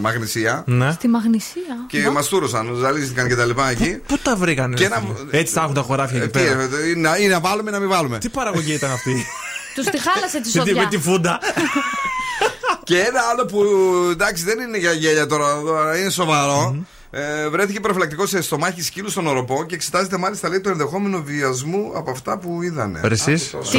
Μαγνησία. Ναι. Στη Μαγνησία. Και μαστούρωσαν, ζαλίστηκαν και τα λοιπά εκεί. Πού τα βρήκανε. Και ένα- Έτσι τα έχουν τα χωράφια Ε, εκεί τι, πέρα. ε, ή να, ή να βάλουμε ή να μην βάλουμε. Τι παραγωγή ήταν αυτή; Τους τη χάλασε τη Τι με σοδιά. τη φούντα. Και ένα άλλο που εντάξει δεν είναι για γέλια τώρα, τώρα είναι σοβαρό. Ε, βρέθηκε προφυλακτικός σε στομάχι σκύλου στον οροπό και εξετάζεται μάλιστα λέει το ενδεχόμενο βιασμού από αυτά που είδανε. Ρε εσείς, Τι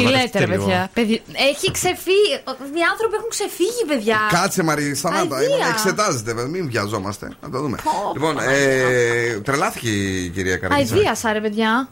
λέτε, ρε παιδιά. Παιδί- Έχει ξεφύγει. Οι άνθρωποι έχουν ξεφύγει, παιδιά. Κάτσε Μαρή, σταμάτα. Αηδία. Εξετάζεται, βέβαια, μην βιαζόμαστε. Να το δούμε. Πω, λοιπόν, πω, ε, τρελάθηκε η κυρία Καραγίτσα. Αηδίασα, ρε παιδιά.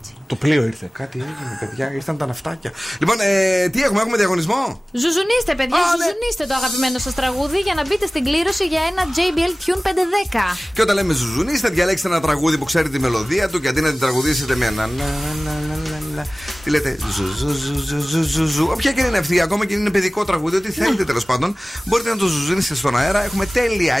Το πλοίο ήρθε. Κάτι έγινε, παιδιά, ήρθαν τα ναυτάκια. Λοιπόν, ε, τι έχουμε, έχουμε διαγωνισμό; Ζουζουνίστε, παιδιά, Α, ναι. ζουζουνίστε το αγαπημένο σας τραγούδι για να μπείτε στην κλήρωση για ένα JBL Tune 510. Και όταν λέμε ζουζουνίστε, διαλέξτε ένα τραγούδι που ξέρει τη μελωδία του και αντί να την τραγουδήσετε με ένα. λα, λα, λα, λα, λα, Τι λέτε, ζου, ζου, ζου, ζου, ζου, ζου, ζου. Όποια και είναι αυτή, ακόμα και αν είναι παιδικό τραγούδι, ό,τι θέλετε τέλος πάντων, μπορείτε να το ζουζουνίσετε στον αέρα. Έχουμε τέλεια,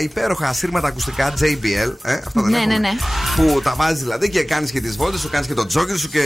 υπέροχα ασύρματα ακουστικά JBL. Ε, αυτά δεν Ναι, έχουμε. ναι, ναι. Που τα βάζεις δηλαδή και κάνεις και τις βόλτες σου, κάνεις και το τζόκερ σου και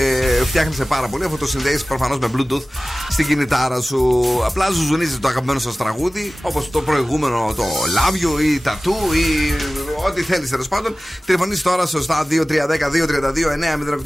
φτιάχνει πάρα πολύ. Αυτό το συνδέεις προφανώς με Bluetooth στην κινητάρα σου. Απλά ζουζουνίζει το αγαπημένο σας τραγούδι, όπως το προηγούμενο, το Love You ή Tattoo ή ό,τι θέλεις τέλος πάντων. Τηλεφωνείς τώρα σωστά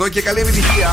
2310-232-908 και καλή επιτυχία.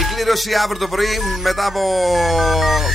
Η κλήρωση αύριο το πρωί μετά από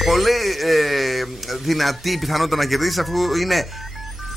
πολύ ε, δυνατή πιθανότητα να κερδίσεις αφού είναι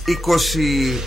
20,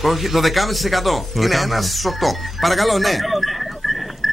όχι, το 10,5%. Είναι ένας στου 8. Παρακαλώ, ναι.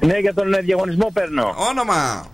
Ναι, για τον ε, διαγωνισμό παίρνω. Όνομα.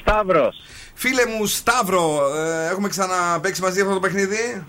Σταύρος. Φίλε μου, Σταύρο, ε, έχουμε ξαναπέξει μαζί αυτό το παιχνίδι;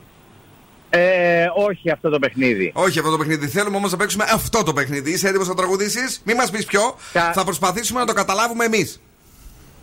Ε, όχι αυτό το παιχνίδι. Όχι αυτό το παιχνίδι. Θέλουμε όμως να παίξουμε αυτό το παιχνίδι. Είσαι έτοιμος να τραγουδήσεις; Μην μας πεις ποιο. Θα προσπαθήσουμε να το καταλάβουμε εμείς.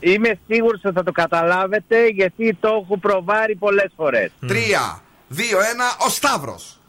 Είμαι σίγουρος ότι θα το καταλάβετε γιατί το έχω προβάρει πολλές φορές. Τρία, δύο, ένα, ο Σταύρος.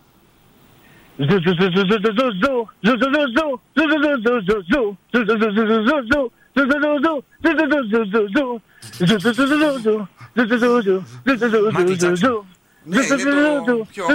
Ναι, είναι το πιο...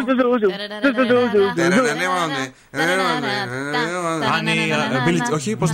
Όχι, πώς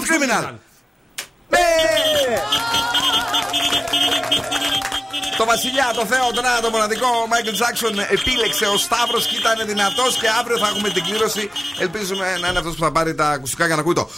Criminal! Το βασιλιά, το Θεό, τον ένα, το μοναδικό ο Μάικλ Τζάξον επίλεξε ο Σταύρο και ήταν δυνατό. Και αύριο θα έχουμε την κλήρωση. Ελπίζουμε να είναι αυτό που θα πάρει τα ακουστικά για να ακούει το.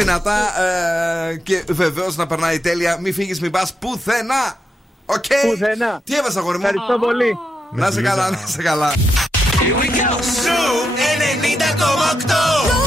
Δυνατά ε, και βεβαίω να περνάει τέλεια. Μην φύγει, μην πα πουθενά. Οκ. Πουθενά. Τι έβασα, αγόρι μου. Ευχαριστώ πολύ. Να είσαι καλά, να είσαι καλά. Σου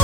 90,8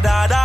da da da.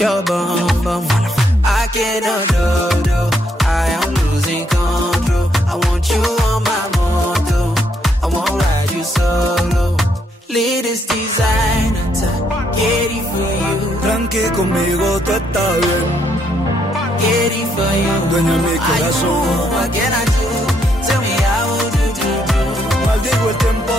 your butt.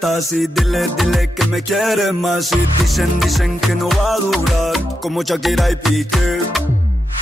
Estás y dile, dile que me quieres más y dicen, dicen que no va a durar como Shakira y Piqué.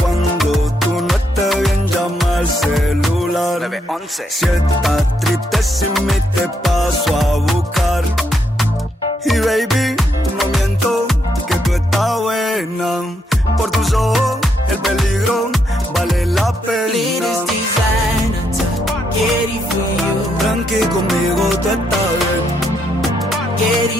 Cuando tú no estés bien llama al celular. Si estás triste sin mí te paso a buscar.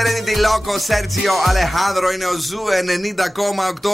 Serenity Loco, Sergio Alejandro είναι ο Ζου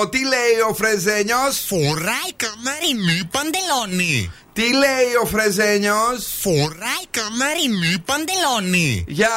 90,8. Τι λέει ο Φρεζένιος, Φοράει καμαρινή παντελόνι. Τι λέει ο Φρεζένιος, Φοράει καμαρινή παντελόνι. Για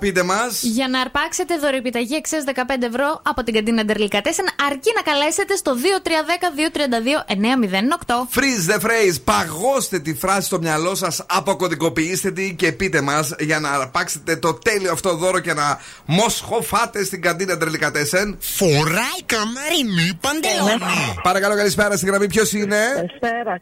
πείτε μας. Για να αρπάξετε δωρεπιταγή εξές 15 ευρώ από την καντίνα Ντερλικατέσεν, αρκεί να καλέσετε στο 2310-232-908. Freeze the phrase. Παγώστε τη φράση στο μυαλό σας, αποκωδικοποιήστε τη και πείτε μας για να αρπάξετε το τέλειο αυτό δώρο και να μοσχοφάτε στην καντίνα Ντερλικατέσεν. Φοράει καμαρινή παντελόνι. Παρακαλώ, καλησπέρα στην γραμμή. Ποιος είναι, Καλησπέρα,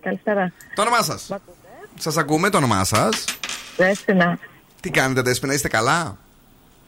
καλησπέρα. Το όνομά σας. Σας ακούμε, το όνομά σας. Δέσποινα. Τι κάνετε, Δέσποινα, είστε καλά;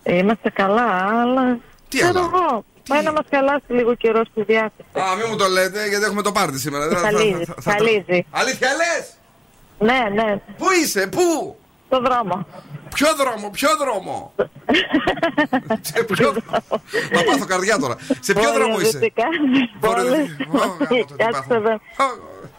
Είμαστε καλά, αλλά. Τι ξέρω άλλο; εγώ. Πάει να μας καλάσει λίγο καιρό στη διάθεση. Α, μην μου το λέτε, γιατί έχουμε το πάρτι σήμερα. Δεν θα- θα- Χαλίζει, θα- θα- χαλίζει. Αλήθεια λες! Ναι, ναι. Πού είσαι, πού! Στο δρόμο. Ποιο δρόμο, ποιο δρόμο! Σε ποιο δρόμο! Θα πάθω καρδιά τώρα. Σε ποιο δρόμο είσαι! Βορειοδυτικά. Βορειοδυτικά.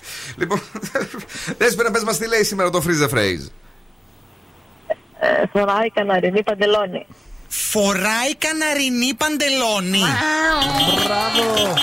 Ω, γάμο το, τι Κάτσε πάθαμε. εδώ. Λοιπόν, Δέσποινα, πες μας τι λέει σήμερα το freeze the phrase. Ε, Φοράει καναρινή παντελόνι. Φοράει καναρινή παντελόνι. Μπράβο!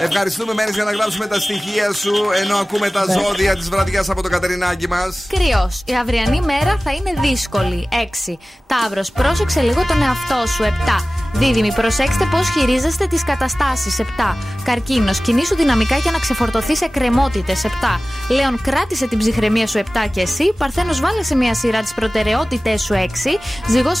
Ευχαριστούμε Μένες για να γράψουμε τα στοιχεία σου ενώ ακούμε τα Ναι. ζώδια της βραδιάς από το Κατερινάκι μας. Κρυός. Η αυριανή μέρα θα είναι δύσκολη. 6. Ταύρος. Πρόσεξε λίγο τον εαυτό σου. 7. Δίδυμη. Προσέξτε πώς χειρίζεστε τις καταστάσεις. 7. Καρκίνος. Κινήσου δυναμικά για να ξεφορτωθείς σε κρεμότητες. 7. Λέων. Κράτησε την ψυχραιμία σου. 7 και εσύ. Παρθένος. Βάλε σε μια σειρά τις προτεραιότητές σου. 6. Ζυγός.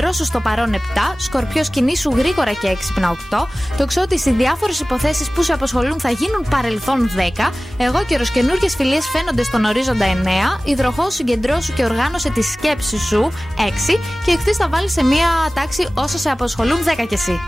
Επικεντρώσου στο παρόν. 7. Σκορπιός. Κινήσου γρήγορα και έξυπνα. 8. Το ξότι οι διάφορες υποθέσεις που σε απασχολούν θα γίνουν παρελθόν 10. Εγώ καιρο καινούργιες φιλίες φαίνονται στον ορίζοντα 9. Υδροχό συγκεντρώσου και οργάνωσε τη σκέψη σου 6. Και εχθές θα βάλεις σε μία τάξη όσα σε απασχολούν 10 κι εσύ.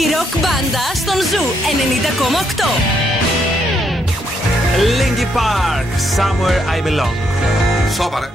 Η ροκ μπάντα στον Zoo 90,8. Linkin Park, Somewhere I Belong. Σόπαρε.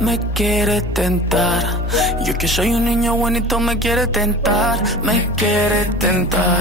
Me quiere tentar. Yo que soy un niño bonito me quiere tentar, me quiere tentar.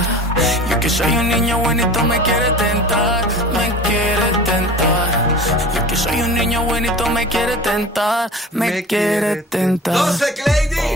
Yo que soy un niño bonito me quiere tentar, me quiere tentar. Yo que soy un niño bonito me quiere tentar, me quiere tentar.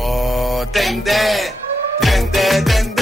Oh, tente, tente, tente,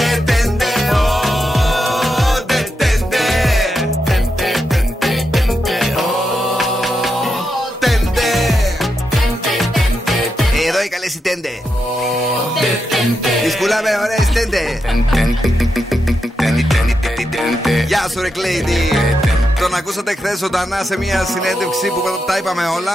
Εδώ η καλή η Γεια σου ρε Κλέιντι Τον ακούσατε χθες ζωντανά σε μια συνέντευξη που τα είπαμε όλα.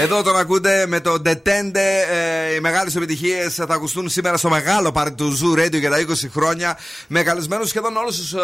Εδώ τον ακούτε με το Detente ε, Οι μεγάλες επιτυχίες θα ακουστούν σήμερα στο μεγάλο πάρτι του Zoo Radio για τα 20 χρόνια. Με καλεσμένους σχεδόν όλους τους ε,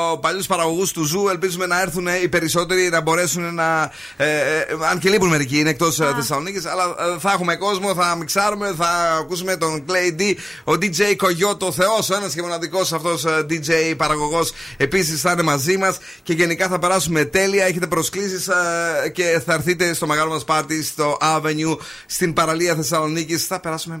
παλιούς παραγωγούς του Zoo. Ελπίζουμε να έρθουν οι περισσότεροι να μπορέσουν να ε, ε, Αν και λείπουν μερικοί είναι εκτός ε, Θεσσαλονίκης Αλλά ε, θα έχουμε κόσμο, θα μιξάρουμε Θα ακούσουμε τον Clay D Ο DJ Κογιώτο ο Θεός Ο ένας και μοναδικός αυτός ε, DJ παραγωγός. Επίσης θα είναι μαζί μας Και γενικά θα περάσουμε τέλεια. Έχετε προσκλήσεις ε, και θα έρθετε στο μεγάλο μας πάρτι Στο Avenue Στην παραλία Θεσσαλονίκης. Θα περάσουμε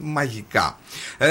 μαγικά. Ε,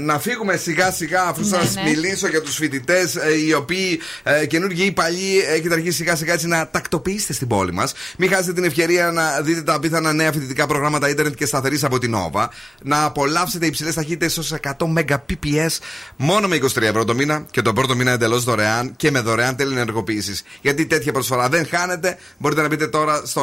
Να φύγουμε σιγά σιγά Αφού Ναι, σας ναι. μιλήσω για τους φοιτητές ε, Οι οποίοι ε, καινούργιοι ή παλιοί Έχετε αρχίσει σιγά σιγά έτσι να τακτοποιήσετε στην πόλη μας. Μην χάσετε την ευκαιρία να δείτε τα απίθανα νέα φοιτητικά προγράμματα ίντερνετ και σταθερής από την Nova. Να απολαύσετε υψηλές ταχύτητες ως 100 Mbps μόνο με 23 ευρώ το μήνα και το πρώτο μήνα εντελώς δωρεάν και με δωρεάν τελενεργοποίηση. Γιατί τέτοια προσφορά δεν χάνετε. Μπορείτε να μπείτε τώρα στο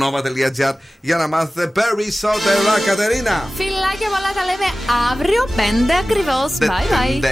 nova.gr για να μάθετε περισσότερα, Κατερίνα. Φιλάκια πολλά τα λέμε αύριο 5 ακριβώς. Bye bye.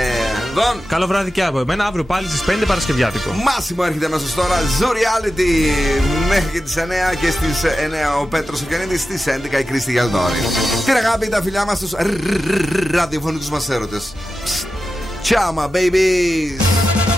Δον. Καλό βράδυ και από εμένα. Αύριο πάλι στις 5 Παρασκευιάτικο. Μάσιμο έρχεται αμέσως τώρα. Zoo Reality μέχρι και τις 9 και στις 9 ο Πέτρος Οκιανίδη. Στις 11 η Κρίστη Γιαλδόρη. Την αγάπη, τα φιλιά μας στου ραδιοφωνικούς μας έρωτες. Ciao, my babies.